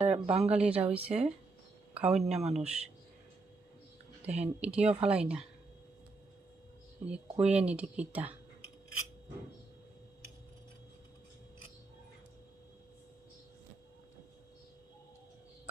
বাঙালিরা হইছে খাওয়ান্না মানুষ। দেখেন ইটিও ফালাই না। এই কয়ে নিদি কিতা।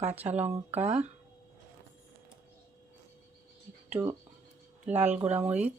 কাঁচা লঙ্কা, একটু লাল গোড়ামরিচ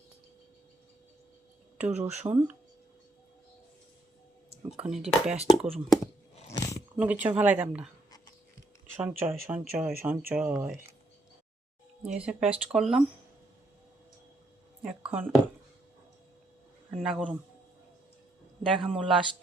একটু রসুন ওখানে এটি পেস্ট করুন কোনো কিছু ফেলাইতাম না। সঞ্চয় সঞ্চয় সঞ্চয়। এসে পেস্ট করলাম। এখন রান্না করুন দেখামো লাস্ট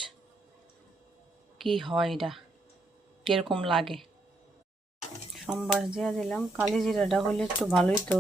কি হয় এটা, কীরকম লাগে। সোমবার জিরা দিলাম। কালি জিরাটা হলে একটু ভালোই তো,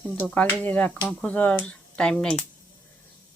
কিন্তু কালি জিরা এখন খোঁজার টাইম নেই।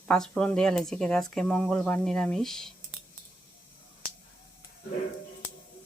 পাঁচফোড়ন দেওয়া লেছি আজকে মঙ্গলবার নিরামিষ।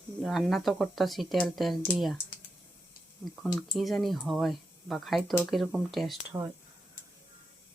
রান্না তো করতেছি তেল তেল দিয়া। এখন কি জানি হয়, বা খাইতেও কীরকম টেস্ট হয়।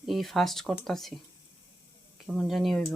এই ফার্স্ট করতেছি, কেমন জানি হইব।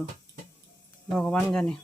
ভগবান জানে।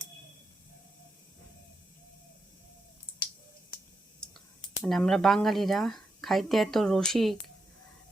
মানে আমরা বাঙালিরা খাইতে এত রসিক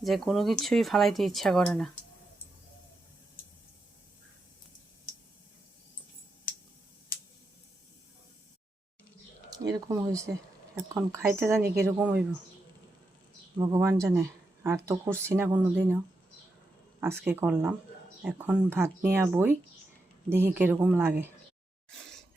যে কোনো কিছুই ফালাইতে ইচ্ছা করে না। এরকম হয়েছে এখন খাইতে জানি কীরকম হইব। ভগবান জানে। আর তো করছি না কোনো দিনও আজকে করলাম। এখন ভাত নিয়ে বই, দেখি কীরকম লাগে।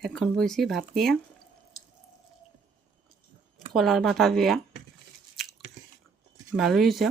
এখন বইছি ভাত নিয়ে, কলার বাটা দিয়া। ভালো হয়েছে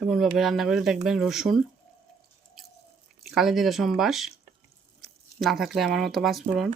এমনভাবে রান্না করে দেখবেন রসুন। কালি জিরা সম্বাস, না থাকলে আমার মতো পাঁচফোড়ন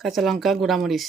কাঁচা লঙ্কা, গুঁড়ামরিচ।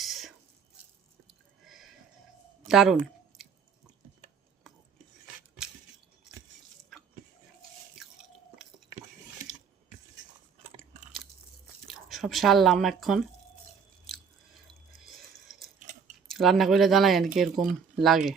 দারুণ। সব সারলাম এখন। রান্না করলে জানাই আর কি এরকম লাগে।